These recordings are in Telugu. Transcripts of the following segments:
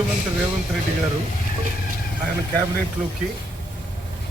ముఖ్యమంత్రి రేవంత్ రెడ్డి గారు ఆయన క్యాబినెట్లోకి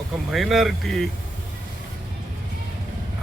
ఒక మైనారిటీ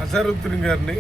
అజరుద్దీన్ గారిని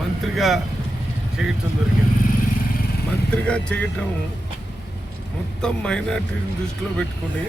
మంత్రిగా చేయటం జరిగింది. మంత్రిగా చేయటం మొత్తం మైనార్టీని దృష్టిలో పెట్టుకుని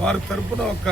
వారి తరపున ఒక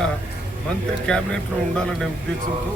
మంత్రి క్యాబినెట్లో ఉండాలనే ఉద్దేశంతో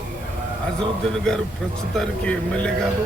అజరుద్దీన్ గారు ప్రస్తుతానికి ఎమ్మెల్యే కాదు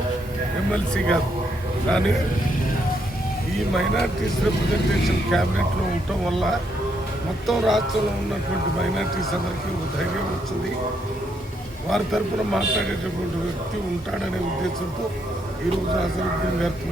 ఎమ్మెల్సీ కాదు. కానీ ఈ మైనార్టీస్ రిప్రజెంటేషన్ క్యాబినెట్లో ఉండటం వల్ల మొత్తం రాష్ట్రంలో ఉన్నటువంటి మైనార్టీస్ అందరికీ ఒక ధైర్యం వచ్చింది. వారి తరపున మాట్లాడేటటువంటి వ్యక్తి ఉంటాడనే ఉద్దేశంతో ఈరోజు అసలుద్దీన్ గారితో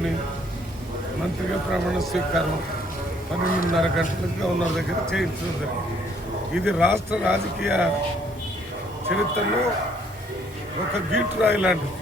మంత్రిగా ప్రమాణ స్వీకారం పన్నెండున్నర గంటలకు గవర్నర్ దగ్గర చేయించడం జరిగింది. ఇది రాష్ట్ర రాజకీయ చరిత్రలో ఒక గీటురాయి లాంటిది.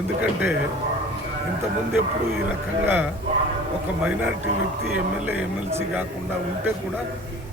ఎందుకంటే ఇంతకుముందు ఎప్పుడు ఈ రకంగా ఒక మైనారిటీ వ్యక్తి ఎమ్మెల్యే ఎమ్మెల్సీ కాకుండా ఉంటే కూడా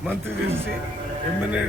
మంత్రి తెలిసి ఎమ్మెల్యే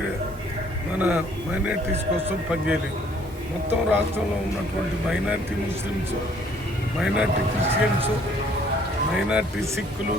మన మైనారిటీస్ కోసం పనిచేయలేదు మొత్తం రాష్ట్రంలో ఉన్నటువంటి minority Muslims minority Christians minority సిక్కులు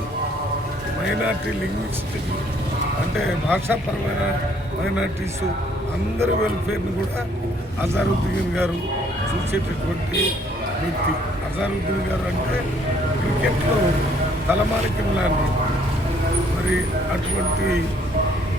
మైనార్టీ లింగ్విస్టిక్ అంటే భాషాపరమైన మైనార్టీస్ అందరి వెల్ఫేర్ని కూడా అజారుద్దీన్ గారు చూసేటటువంటి వ్యక్తి. అజారుద్దీన్ గారు అంటే క్రికెట్లో తలమానికం లాంటి మరి అటువంటి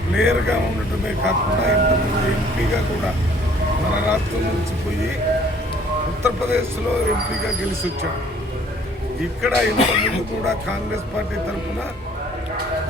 ప్లేయర్గా ఉండటమే కాకుండా ఇంతకుముందు ఎంపీగా కూడా మన రాష్ట్రం నుంచి పోయి ఉత్తరప్రదేశ్లో ఎంపీగా గెలిచి వచ్చాడు ఇక్కడ ఇంతకుముందు కూడా కాంగ్రెస్ పార్టీ తరఫున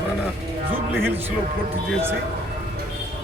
మన జూబ్లీ హిల్స్లో పోటీ చేసి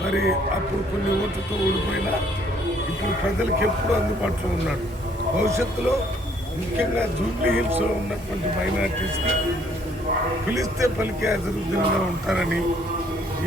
మరి అప్పుడు కొన్ని ఓట్లతో ఓడిపోయినా ఇప్పుడు ప్రజలకు ఎప్పుడు అందుబాటులో ఉన్నాడు. భవిష్యత్తులో ముఖ్యంగా జూబ్లీ హిల్స్లో ఉన్నటువంటి మైనార్టీస్కి పిలిస్తే పలికే అభివృద్ధిగా ఉంటారని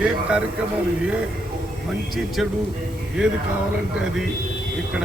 ఏ కార్యక్రమం ఏ మంచి చెడు ఏది కావాలంటే అది ఇక్కడ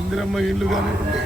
ఇందిరమ్మ ఇల్లు కానివ్వండి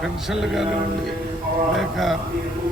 పెన్షన్లు కానివ్వండి లేక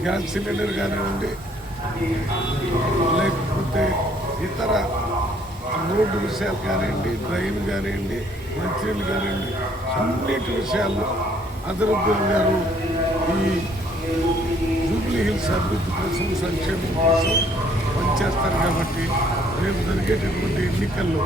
గ్యాస్ సిలిండర్ కానివ్వండి లేకపోతే ఇతర రోడ్డు విషయాలు కానివ్వండి డ్రైన్ కానివ్వండి మంచినీళ్ళు కానివ్వండి అన్నిటి విషయాల్లో అదరుద్దీన్ గారు ఈ జూబ్లీ హిల్స్ అభివృద్ధి కోసం సంక్షేమం కోసం పనిచేస్తారు కాబట్టి రేపు జరిగేటటువంటి ఎన్నికల్లో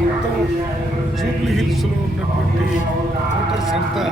మొత్తం జూబ్లీ హిల్స్లో ఉన్నటువంటి ఓటర్స్ అంతా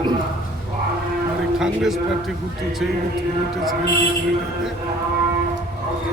మరి కాంగ్రెస్ పార్టీ గుర్తు చేయగుర్తు ఓటేసి గెలిపించినట్టయితే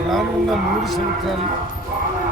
రానున్న మూడు సంవత్సరాల్లో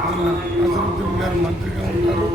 మన అజరుద్దీన్ గారు మంత్రిగా ఉంటారు.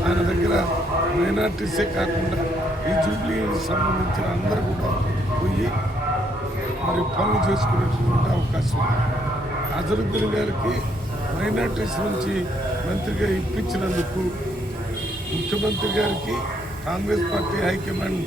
ఆయన దగ్గర మైనార్టీసే కాకుండా ఈ జూబ్లీ సంబంధించిన అందరూ కూడా పోయి మరి పనులు చేసుకునేటువంటి అవకాశం అజరుద్దీన్ గారికి మైనార్టీస్ నుంచి మంత్రిగా ఇప్పించినందుకు ముఖ్యమంత్రి గారికి Congress party high command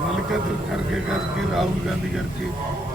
Mallikarjuna Kharge గారికి రాహుల్ గాంధీ గారికి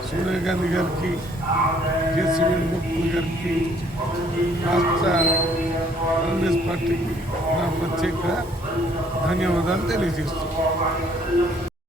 సోనియా గాంధీ గారికి కేసీ వేణుగోపాల్ గారికి రాష్ట్ర పార్టీకి నా ప్రత్యేక ధన్యవాదాలు తెలియజేస్తున్నాను.